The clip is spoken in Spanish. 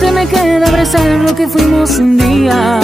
Siempre me queda abrazar lo que fuimos un día.